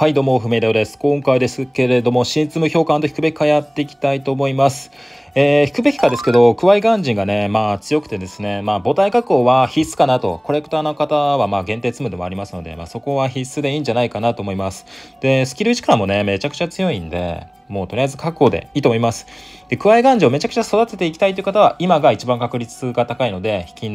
はいどうも、ふめレオです。今回ですけれども、新積無評価引くべきかやっていきたいと思います。えー、引くべきかですけど、クワイガンジンがね、まあ強くてですね、まあ母体加工は必須かなと、コレクターの方はまあ限定積むでもありますので、まあそこは必須でいいんじゃないかなと思います。で、スキル力もね、めちゃくちゃ強いんで、もうとりあえず確保でいいと思います。で、クワイガンジをめちゃくちゃ育てていきたいという方は、今が一番確率が高いので、引きに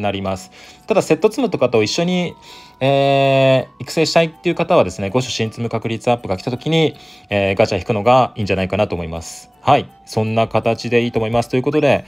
なります。ただ、セット積むとかと一緒に、えー、育成したいっていう方はですね、5種新積む確率アップが来た時に、えー、ガチャ引くのがいいんじゃないかなと思います。はい。そんな形でいいと思います。ということで、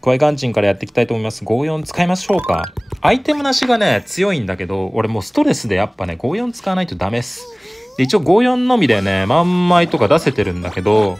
クワイガンジンからやっていきたいと思います。54使いましょうか。アイテムなしがね、強いんだけど、俺もうストレスでやっぱね、54使わないとダメっす。で一応54のみでね、万枚とか出せてるんだけど、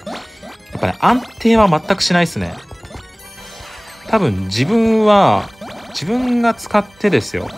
やっぱね、安定は全くしないっすね。多分自分は、自分が使ってですよ。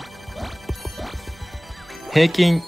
平均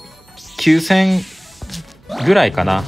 9000ぐらいかな。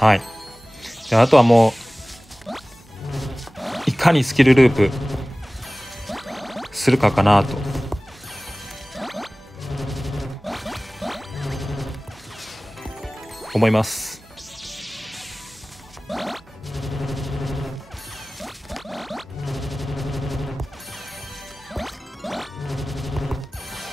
はい。あとはもういかにスキルループするかかなと。思います。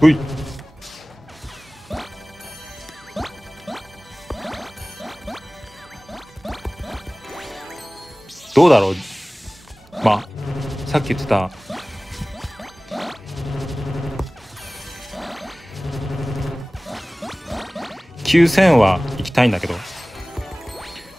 ほい。どうだろう。まあさっき言ってた。9000は行きたいんだけど。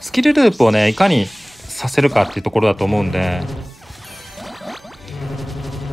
スキルループをねいかにさせるかっていうところだと思うんで。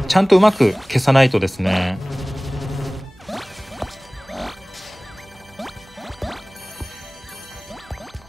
ちゃんとうまく消さないとですね。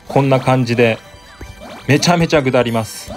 こんな感じでめちゃめちゃ下ります。い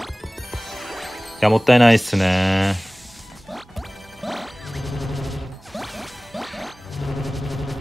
やもったいないっすね。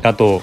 あと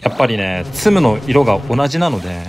やっぱりねツムの色が同じなので。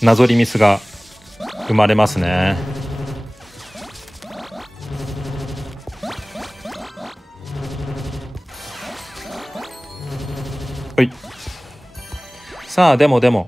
なぞりミスが生まれますね。さあでもでも。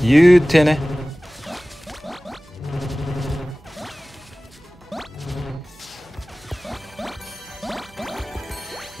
言うてね。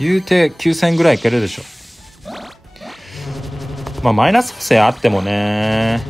言うて9000ぐらいいけるでしょ。まあマイナス補正あってもね。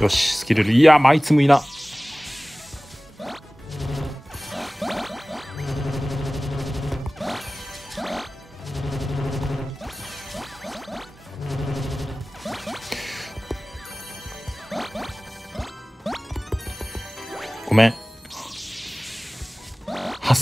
よしスキルいやマイツムいな。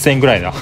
8000ぐらいだ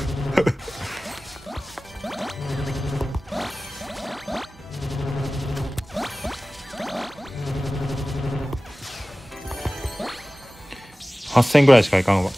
8000ぐらいしかいかんわ。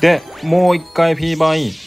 でもう一回フィーバーイン。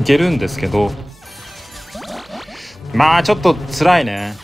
いけるんですけどまあちょっと辛いね。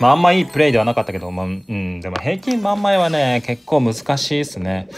まああんまいいプレイではなかったけど、まあ、うん。でも平均万枚はね結構難しいですね、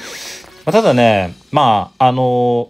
まあ、ただねまああのー、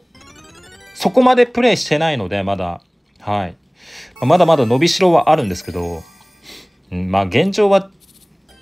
そこまでプレイしてないのでまだ。はい。まだまだ伸びしろはあるんですけどうん。まあ現状は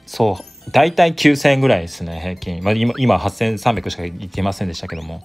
そう大体9000円ぐらいですね平均、まあ、今今8300しかいけませんでしたけども。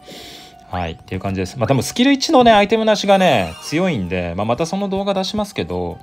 はい。っていう感じです。まあ、多分スキル1のね、アイテムなしがね、強いんで、まあ、またその動画出しますけど、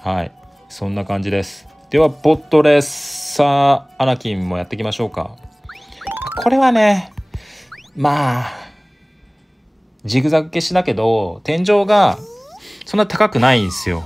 はい。そんな感じです。では、ボットレッサーアナキンもやっていきましょうか。これはね、まあ、ジグザグ消しだけど、天井がそんな高くないんですよ。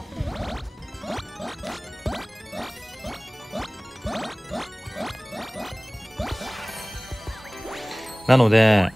なので、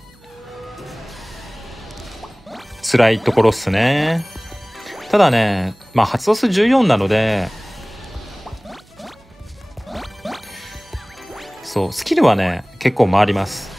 辛いところっすね。ただねまあ発動数14なのでそうスキルはね結構回ります。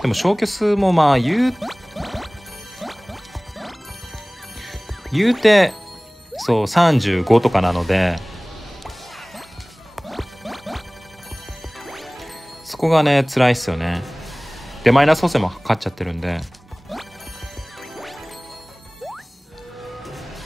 でも消去数もまあ言う言うてそう35とかなのでそこがね辛いっすよね。でマイナス補正もかかっちゃってるんで。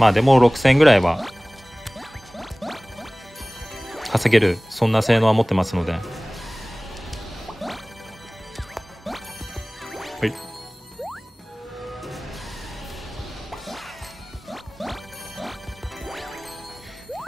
まあでも6000ぐらいは稼げる。そんな性能は持ってますので。はい。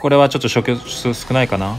これはちょっと初級数少ないかな。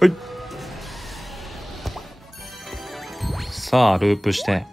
はい。さあループして。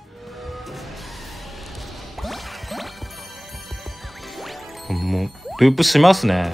もうループしますね。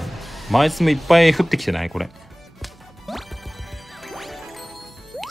枚数もいっぱい降ってきてないこれ。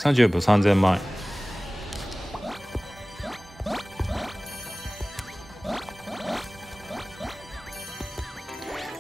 30分3000枚。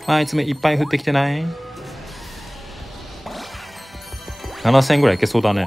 枚数もいっぱい降ってきてない。7000ぐらいいけそうだね。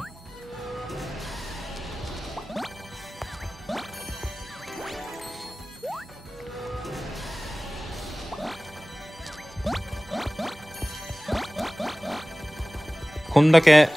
こんだけ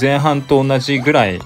前半と同じぐらい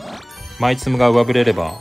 マイツムが上振れれば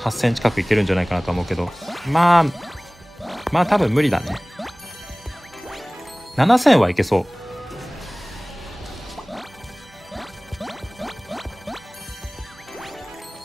8,000近くいけるんじゃないかなと思うけどまあまあ多分無理だね。7000はいけそう。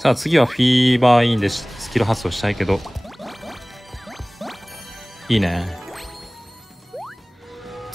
さあ次はフィーバーインでスキル発動したいけど。いいね。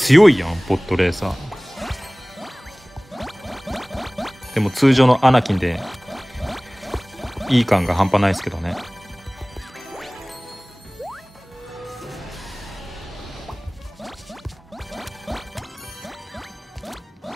強いやんポットレーサー。でも通常のアナキンでいい感が半端ないですけどね。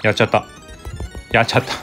やっちゃった。やっちゃった。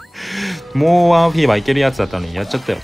もうワンフィーバーいけるやつだったのにやっちゃったよ。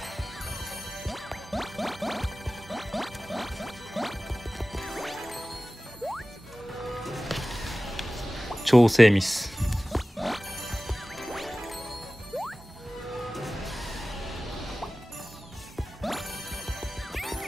調整ミス。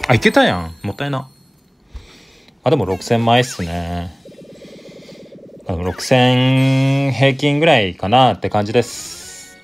あいけたやん。もったいな。あでも6000枚っすね。6000平均ぐらいかなって感じです。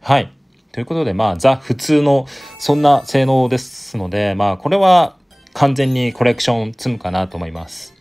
はい。ということでまあザ普通のそんな性能ですのでまあこれは完全にコレクション積むかなと思います。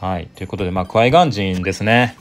はい。ということでまあクワイガンジンですね。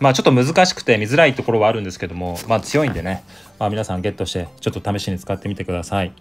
まあちょっと難しくて見づらいところはあるんですけどもまあ強いんでね、まあ、皆さんゲットしてちょっと試しに使ってみてください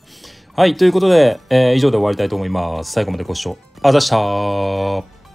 はい、ということで、えー、以上で終わりたいと思います。最後までご視聴あざした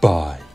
バイ。